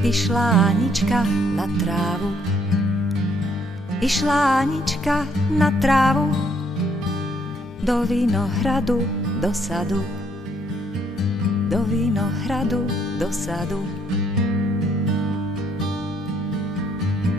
Išla Anička na trávu, išla Anička na trávu, do vinohradu, do sadu, do vinohradu, do sadu.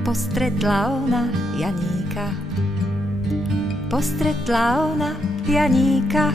Postretla ona Janíka, postretla ona Janíka,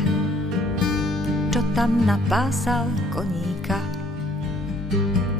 čo tam napásal koníka,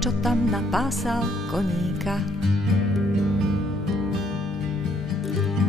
čo tam napásal koníka.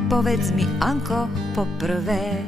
Povedz mi, Anko, poprvé,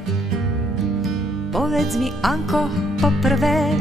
povedz mi, Anko, poprvé,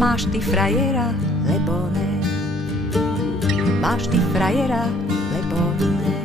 máš ty frajera, lebo ne. Máš ty frajera, lebo ne.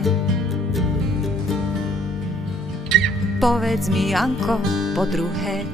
Povedz mi, Anko, po druhé,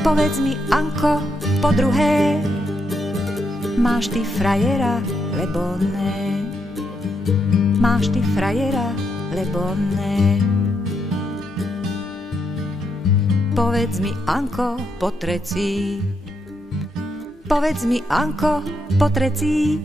povedz mi, Anko, po druhé, máš ty frajera, lebo ne. Máš ty frajera, lebo ne. Povedz mi, Anko, po trecí, povedz mi, Anko, po trecí,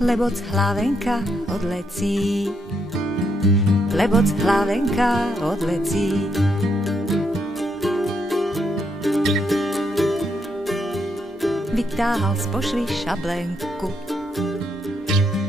lebo hlavenka odlecí. Lebo hlavenka odlecí. Vytáhal z pošvy šablenku,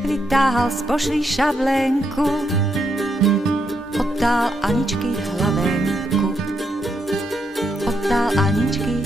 vytáhal z pošvy šablenku, odtál Aničky hlavenku, odtál Aničky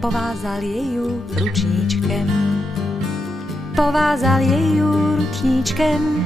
povázal jej ju ručníčkem. Povázal jej ju ručníčkem.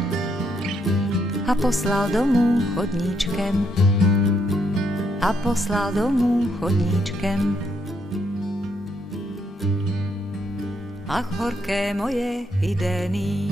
A poslal domů chodníčkem. A poslal domů chodníčkem. Ach, horké moje idény,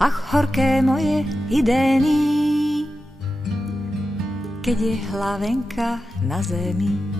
ach, horké moje idény, keď je hlavenka na zemi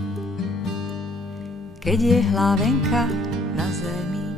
keď je hlavenka na zemi.